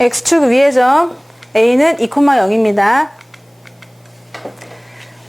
x축 위의 점 a는 2,0입니다.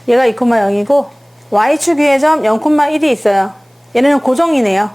얘가 2,0이고 y축 위의 점 0,1이 있어요. 얘네는 고정이네요.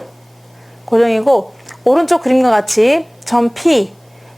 고정이고 오른쪽 그림과 같이 점 P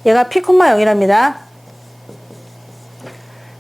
얘가 P,0이랍니다.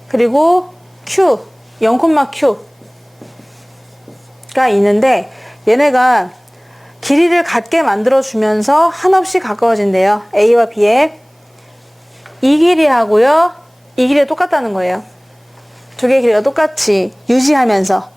그리고 Q 0,Q가 있는데 얘네가 길이를 같게 만들어 주면서 한없이 가까워진대요. A와 B에 이 길이하고요. 이 길이 똑같다는 거예요. 두 개의 길이가 똑같이 유지하면서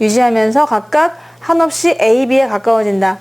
유지하면서 각각 한없이 A, B에 가까워진다.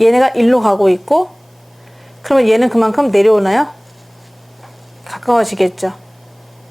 얘네가 1로 가고 있고 그러면 얘는 그만큼 내려오나요? 가까워지겠죠.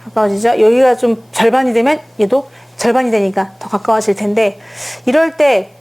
가까워지죠. 여기가 좀 절반이 되면 얘도 절반이 되니까 더 가까워질 텐데 이럴 때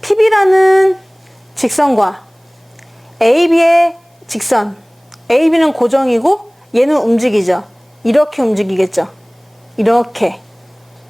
PB라는 직선과 AB의 직선 AB는 고정이고 얘는 움직이죠. 이렇게 움직이겠죠. 이렇게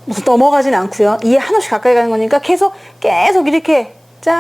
무슨 넘어가진 않고요. 이에 한없이 가까이 가는 거니까 계속 계속 이렇게 쫙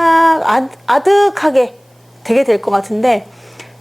아, 아득하게 되게 될 것 같은데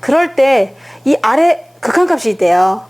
그럴 때 이 아래 극한값이 있대요.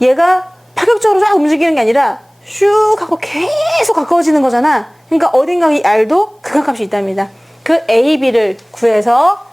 얘가 파격적으로 쫙 움직이는 게 아니라 슉 하고 계속 가까워지는 거잖아. 그러니까 어딘가 이 R도 극한값이 있답니다. 그 A, B를 구해서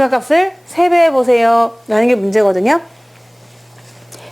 극한값을 세배해 보세요. 라는 게 문제거든요.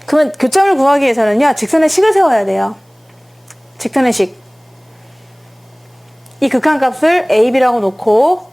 그러면 교점을 구하기 위해서는요, 직선의 식을 세워야 돼요. 직선의 식. 이 극한값을 A, B라고 놓고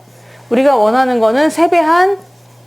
우리가 원하는 거는 세배한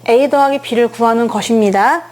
A 더하기 B를 구하는 것입니다.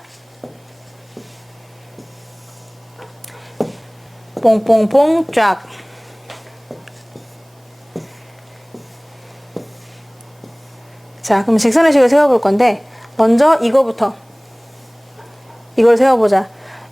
뽕뽕뽕 쫙. 자, 그럼 직선의 식을 세워볼 건데, 먼저 이거부터. 이걸 세워보자.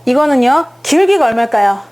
이거는요, 기울기가 얼마일까요?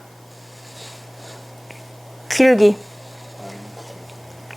기울기.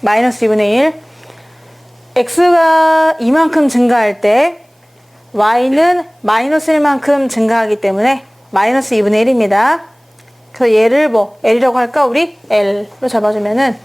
마이너스 2분의 1. x가 이만큼 증가할 때, y는 마이너스 1만큼 증가하기 때문에 마이너스 2분의 1입니다. 그래서 얘를 뭐 L이라고 할까 우리 L로 잡아주면은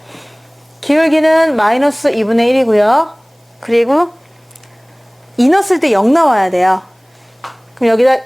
기울기는 마이너스 2분의 1이고요. 그리고 이 넣었을 때 0 나와야 돼요. 그럼 여기다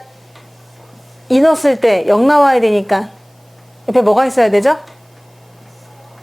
이 넣었을 때 0 나와야 되니까 옆에 뭐가 있어야 되죠?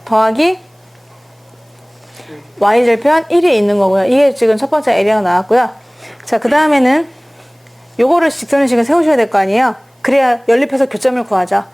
더하기 y절편 1이 있는 거고요. 이게 지금 첫 번째 L이랑 나왔고요. 자, 그 다음에는 요거를 직선의식을 세우셔야 될 거 아니에요? 그래야 연립해서 교점을 구하죠.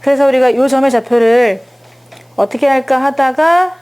그래서 우리가 요 점의 좌표를 어떻게 할까 하다가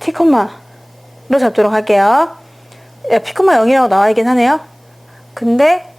t, 로 잡도록 할게요. 야, p, 0이라고 나와 있긴 하네요. 근데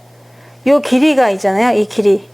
요 길이가 있잖아요. 이 길이.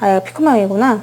아, 이거 p, 0이구나.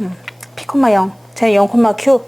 음, p, 0. 쟤는 0, q.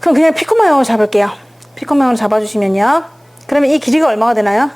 그럼 그냥 p, 0을 잡을게요. p, 0을 잡아주시면요. 그러면 이 길이가 얼마가 되나요?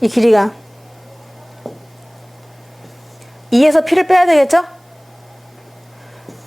이 길이가 2에서 P를 빼야 되겠죠?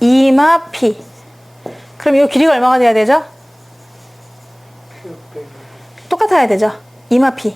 2마 P. 그럼 이 길이가 얼마가 돼야 되죠? 똑같아야 되죠? 2마 P.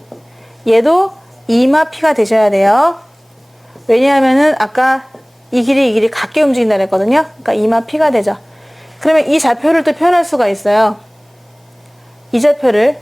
얘도 2마 P가 되셔야 돼요. 왜냐하면은 아까 이 길이 이 길이 같게 움직인다 그랬거든요. 그러니까 2마 P가 되죠. 그러면 이 좌표를 또 표현할 수가 있어요. 이 좌표를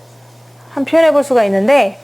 한 표현해 볼 수가 있는데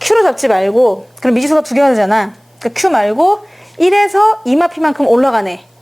Q로 잡지 말고 그럼 미지수가 두 개가 되잖아. 그러니까 Q 말고 1에서 2마피만큼 올라가네.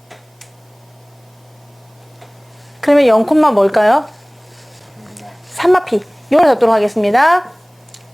그러면 0, 뭘까요? 3마피. 이걸 잡도록 하겠습니다.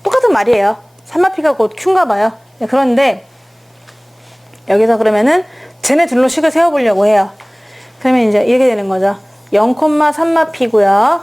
똑같은 말이에요. 3마피가 곧 Q인가 봐요. 네, 그런데 여기서 그러면은 쟤네 둘로 식을 세워보려고 해요. 그러면 이제 이렇게 되는 거죠. 0,3마피고요.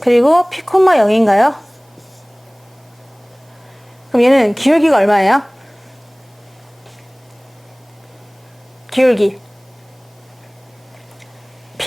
그리고 P, 0인가요? 그럼 얘는 기울기가 얼마예요? 기울기.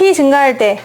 P 증가할 때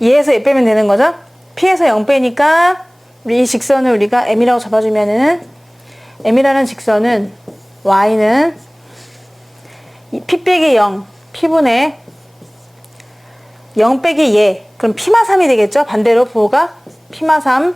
2에서 1 빼면 되는 거죠? P에서 0 빼니까 우리 이 직선을 우리가 M이라고 잡아주면은 M이라는 직선은 Y는 P 빼기 0, P분의 0 빼기 얘. 그럼 P마 3이 되겠죠? 반대로 부호가 P마 3.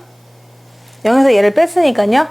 0에서 얘를 뺐으니까요.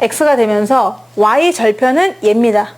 X가 되면서 Y 절편은 얘입니다.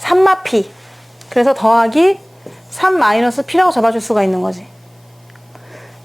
3마 P. 그래서 더하기 3 마이너스 P라고 잡아줄 수가 있는 거지.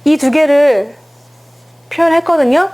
이 두 개를 표현했거든요.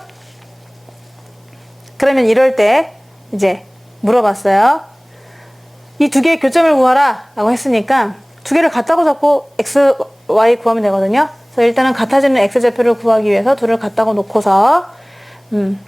그러면 이럴 때 이제 물어봤어요. 이 두 개의 교점을 구하라 라고 했으니까 두 개를 같다고 잡고 x, y 구하면 되거든요. 그래서 일단은 같아지는 x좌표를 구하기 위해서 둘을 같다고 놓고서 음,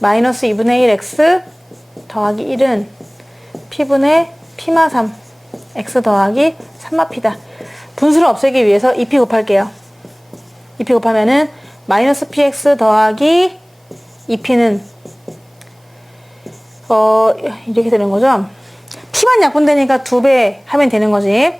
마이너스 2분의 1 x 더하기 1은 p분의 p마 3 x 더하기 3마 p다. 분수를 없애기 위해서 2p 곱할게요. 2p 곱하면은 마이너스 px 더하기 2p는 어 이렇게 되는 거죠. p만 약분되니까 두배 하면 되는 거지.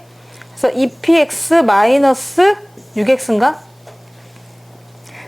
그래서 2px 마이너스 6x인가?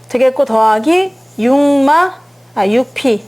되겠고 더하기 6마 아 6p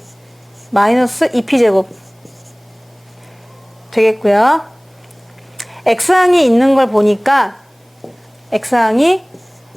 마이너스 2p 제곱 되겠고요. X항이 있는 걸 보니까 x항이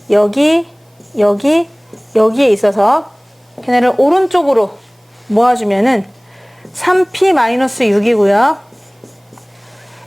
여기 여기 여기에 있어서 걔네를 오른쪽으로 모아주면은 3p-6이고요.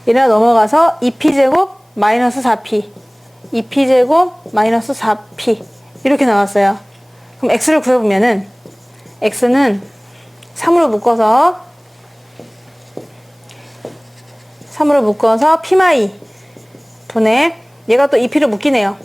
이래 넘어가서 2p제곱 마이너스 4p 2p제곱 마이너스 4p 이렇게 나왔어요. 그럼 x를 구해보면은 x는 3으로 묶어서 3으로 묶어서 p마이 분의 얘가 또 2p를 묶이네요.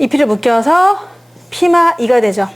2p를 묶여서 p마 2가 되죠.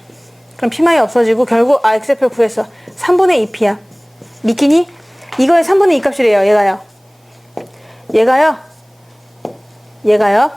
그럼 p마이 없어지고 결국 아 x표 구했어. 3분의 2p야. 믿기니? 이거의 3분의 2 값이래요. 얘가요. 얘가요. 얘가요.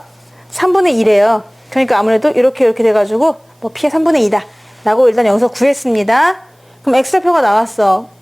3분의 2래요. 그러니까 아무래도 이렇게 이렇게 돼가지고 뭐 p의 3분의 2다. 라고 일단 여기서 구했습니다. 그럼 x좌표가 나왔어.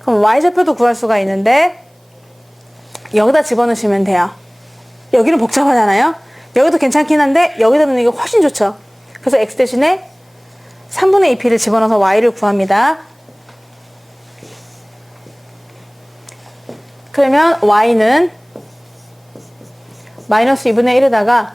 그럼 y좌표도 구할 수가 있는데 여기다 집어넣으시면 돼요. 여기는 복잡하잖아요. 여기도 괜찮긴 한데 여기다 넣는 게 훨씬 좋죠. 그래서 x 대신에 3분의 2p를 집어넣어서 y를 구합니다. 그러면 y는 마이너스 2분의 1에다가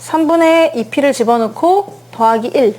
3분의 2p를 집어넣고 더하기 1.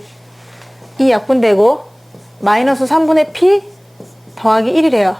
이 약분되고 마이너스 3분의 p 더하기 1이래요.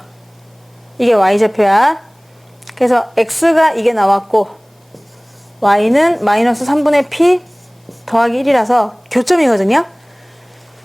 이게 y좌표야. 그래서 x가 이게 나왔고 y는 마이너스 3분의 p 더하기 1이라서 교점이거든요.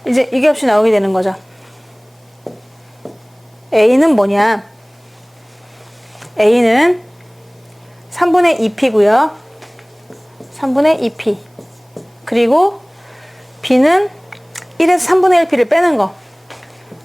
이제 이 값이 나오게 되는 거죠. a는 뭐냐? a는 3분의 2p고요. 3분의 2p. 그리고 b는 1에서 3분의 1p를 빼는 거.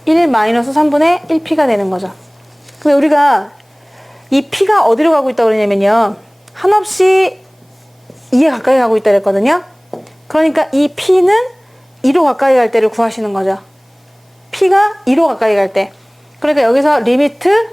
1 마이너스 3분의 1p가 되는 거죠. 근데 우리가 이 p가 어디로 가고 있다고 그러냐면요. 한없이 2에 가까이 가고 있다 그랬거든요. 그러니까 이 p는 2로 가까이 갈 때를 구하시는 거죠. p가 2로 가까이 갈 때. 그러니까 여기서 리미트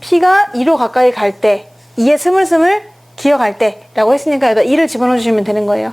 p가 2로 가까이 갈 때, 2에 스물스물 기어갈 때 라고 했으니까 여기다 2를 집어넣어 주시면 되는 거예요.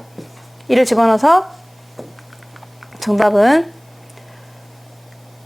2를 집어넣어서 정답은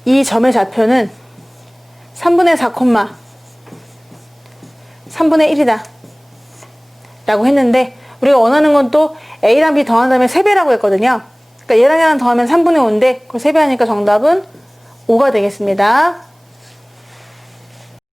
이 점의 좌표는 3분의 4, 3분의 1이다. 라고 했는데 우리가 원하는 건 또 A랑 B 더한 다음에 3배라고 했거든요. 그러니까 얘랑 얘랑 더하면 3분의 5인데 그걸 3배 하니까 정답은 5가 되겠습니다.